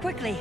quickly.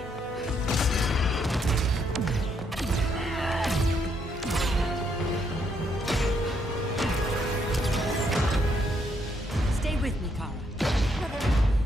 Stay with me, Kara.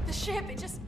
The ship, it just...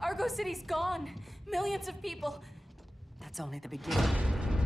Argo City's gone. Millions of people. That's only the beginning.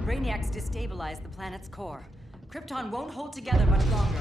Brainiac's destabilized the planet's core. Krypton won't hold together much longer.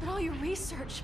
But all your research,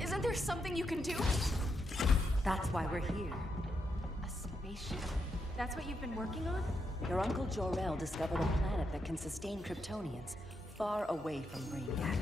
isn't there something you can do? That's why we're here. That's what you've been working on? Your uncle Jor-El discovered a planet that can sustain Kryptonians, far away from Brainiac.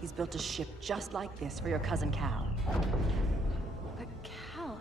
He's built a ship just like this for your cousin Kal. But Kal...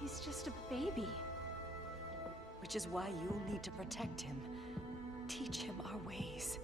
He's just a baby. Which is why you'll need to protect him. Teach him our ways.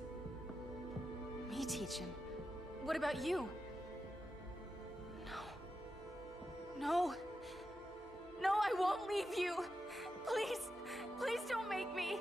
Me teach him? What about you? No. No. No, I won't leave you! Please, please don't make me!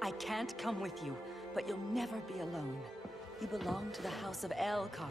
I can't come with you, but you'll never be alone. You belong to the House of El, Kara.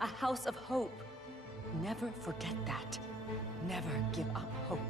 A house of hope. Never forget that. Never give up hope.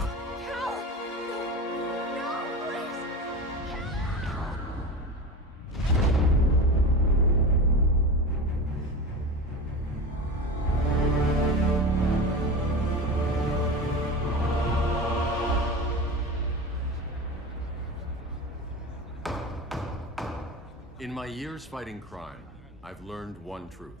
In my years fighting crime, I've learned one truth.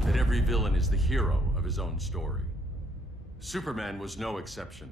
That every villain is the hero of his own story. Superman was no exception.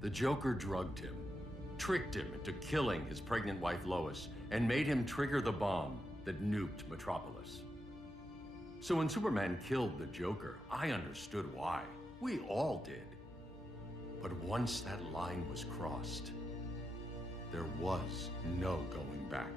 The Joker drugged him, tricked him into killing his pregnant wife Lois, and made him trigger the bomb that nuked Metropolis. So when Superman killed the Joker, I understood why. We all did. But once that line was crossed, there was no going back.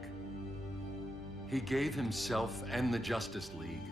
He gave himself and the Justice League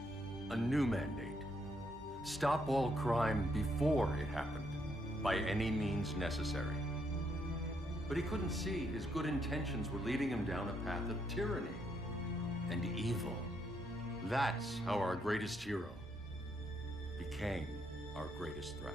a new mandate. Stop all crime before it happened, by any means necessary. But he couldn't see his good intentions were leading him down a path of tyranny and evil. That's how our greatest hero became our greatest threat.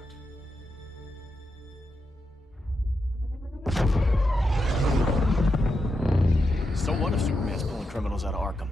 So what if Superman's pulling criminals out of Arkham?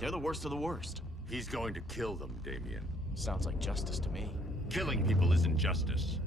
They're the worst of the worst. He's going to kill them, Damian. Sounds like justice to me. Killing people isn't justice.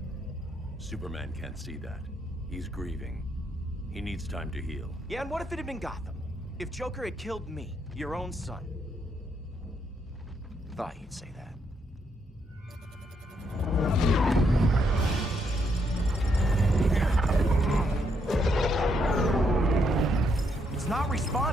Superman can't see that. He's grieving. He needs time to heal. Yeah, and what if it had been Gotham? If Joker had killed me, your own son? Thought you'd say that.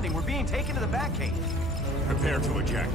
Responding. We're being taken to the Batcave. Prepare to eject.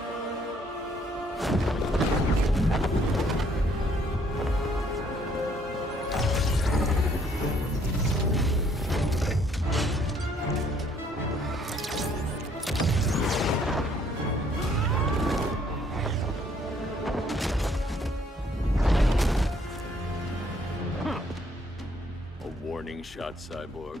Shot, Cyborg.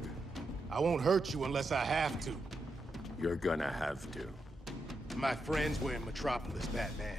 I won't hurt you unless I have to. You're gonna have to. My friends were in Metropolis, Batman.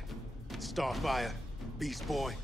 Starfire, Beast Boy,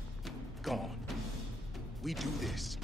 gone. We do this.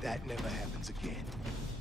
That never happens again.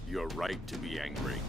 You're right to be angry,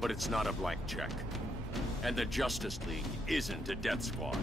but it's not a blank check. And the Justice League isn't a death squad.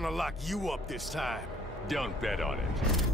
I'm gonna lock you up this time. Don't bet on it.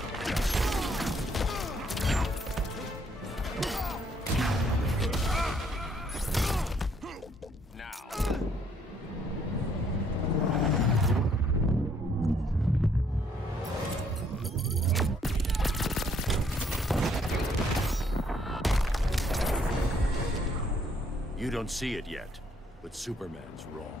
Don't see it yet, but Superman's wrong.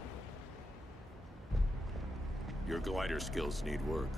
Your glider skills need work.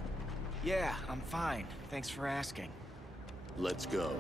Yeah, I'm fine. Thanks for asking. Let's go.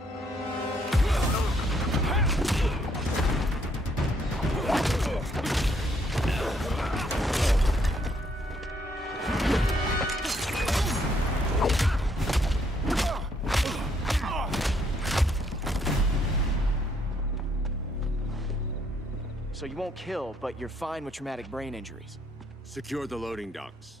So you won't kill, but you're fine with traumatic brain injuries. Secure the loading docks.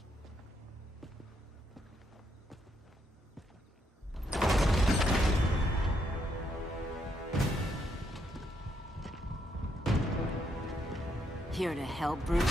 Here to help, Bruce?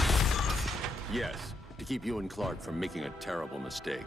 Yes, to keep you and Clark from making a terrible mistake.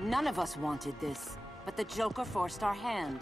None of us wanted this, but the Joker forced our hand.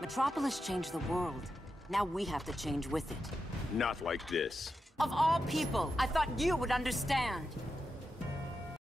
Metropolis changed the world. Now we have to change with it. Not like this. Of all people, I thought you would understand.